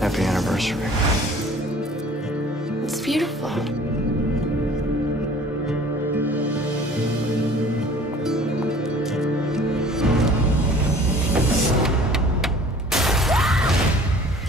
Happy anniversary. It's beautiful.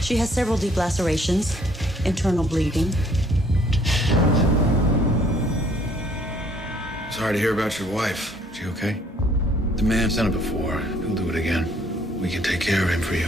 She has several deep lacerations, internal bleeding. Sorry to hear about your wife. Is she okay? The man's done it before. He'll do it again. We can take care of him for you.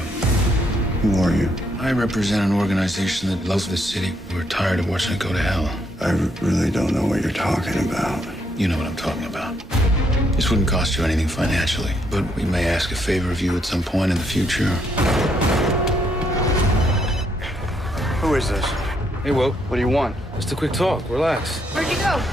Who are you? I represent an organization that loves this city. We're tired of watching it go to hell. I really don't know what you're talking about. You know what I'm talking about. This wouldn't cost you anything financially, but we may ask a favor of you at some point in the future. Who is this? Hey, Will. What do you want? Just a quick talk. Relax. Where'd you go?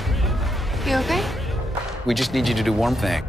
You okay? We just need you to do one thing.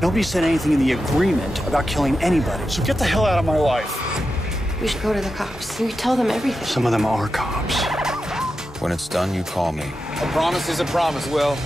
Nobody said anything in the agreement about killing anybody. So get the hell out of my life. We should go to the cops. You tell them everything. Some of them are cops. When it's done, you call me. A promise is a promise, Will.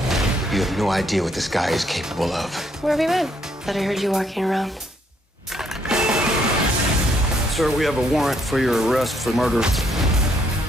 You have no idea what this guy is capable of. Where have you been? Thought I heard you walking around. Sir, we have a warrant for your arrest for murder.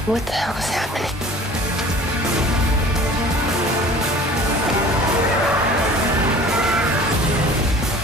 What the hell is happening?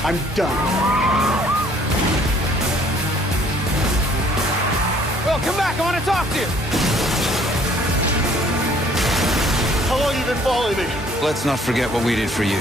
I'm done. Will, come back. I want to talk to you. How long you been following me? Let's not forget what we did for you.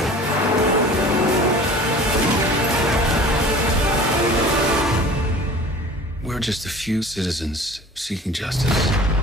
We're just a few citizens seeking justice.